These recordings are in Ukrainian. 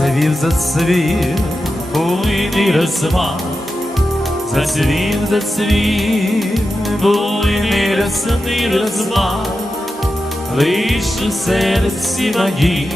завів зацвів буйний розмах, зацвів, зацвів буйний рясний розмах, лиш у серці моїй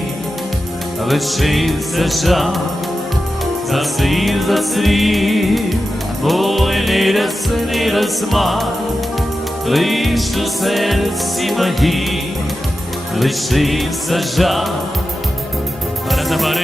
лишився жах, зацвів, зацвів буйний рясний розмах, лиш у серці моїй лишився жах. አረ ዘማሪ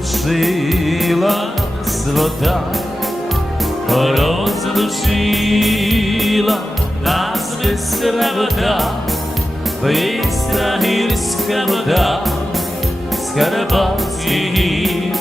Порозлучила вода, порозлучила нас бистра вода, бистра гірська вода, Скарабатський гір,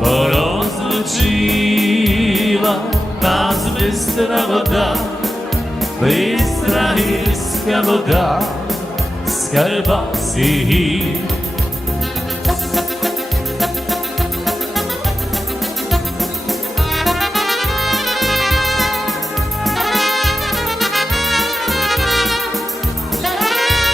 порозлучила нас бистра вода, бистра гірська вода, Скарабатський гір.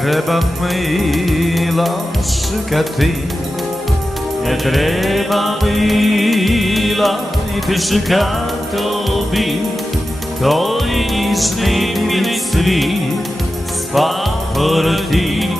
Треба мила шукати, не треба мила йти шукати тобі, той ніжний білий світ з.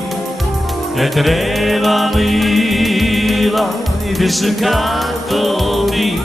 Не треба мила йти шукати тобі,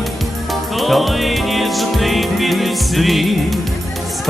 той ніжний білий світ з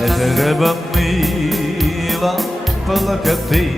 Не треба мила плакати,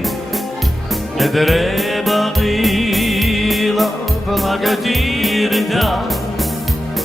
не треба мила плакати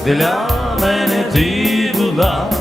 для мене ти була